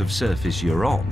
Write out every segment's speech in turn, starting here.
of surface you're on.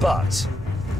But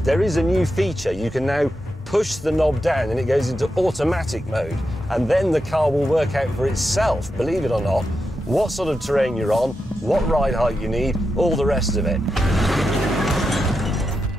there is a new feature. You can now push the knob down and it goes into automatic mode. And then the car will work out for itself, believe it or not, what sort of terrain you're on, what ride height you need, all the rest of it.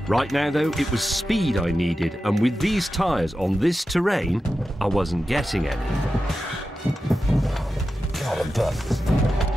Right now, though, it was speed I needed, and with these tyres on this terrain, I wasn't getting any. God, a buff.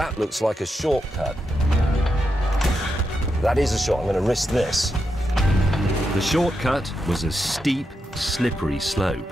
That looks like a shortcut. That is a shot. I'm going to risk this. The shortcut was a steep, slippery slope.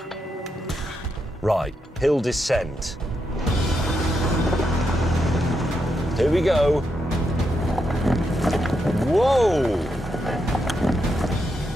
Right, hill descent. Here we go. Whoa!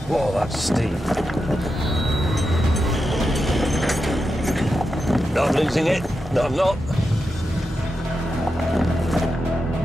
Whoa, that's steep. No, I'm losing it. No, I'm not.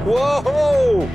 Whoa!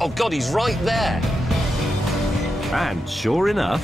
Oh, God, he's right there. And sure enough,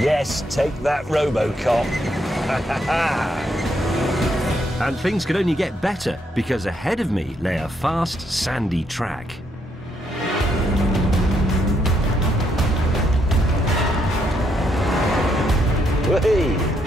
Yes, take that, Robocop. and things could only get better because ahead of me lay a fast, sandy track. Whee!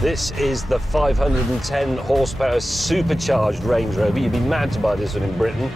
This is the 510 horsepower supercharged Range Rover. You'd be mad to buy this one in Britain.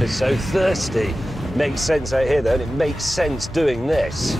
It's so thirsty. Makes sense out here though, and it makes sense doing this.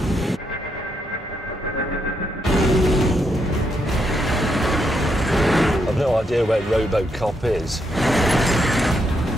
I've no idea where Robocop is.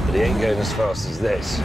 But he ain't going as fast as this.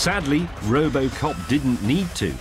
Sadly, Robocop didn't need to.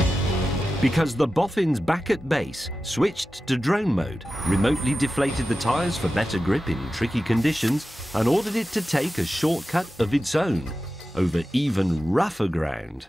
Because the boffins back at base switched to drone mode, remotely deflated the tyres for better grip in tricky conditions, and ordered it to take a shortcut of its own over even rougher ground.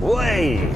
Way!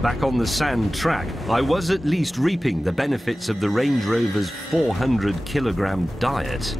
Back on the sand track, I was at least reaping the benefits of the Range Rover's 400 kilogram diet.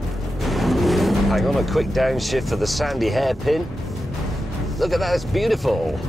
Hang on, a quick downshift for the sandy hairpin. Look at that, it's beautiful.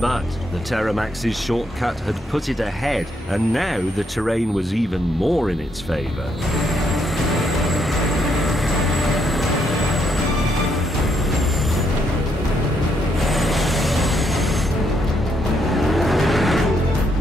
But the Terramax's shortcut had put it ahead, and now the terrain was even more in its favour.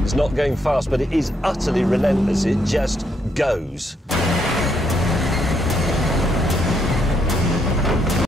It's not going fast, but it is utterly relentless. It just goes.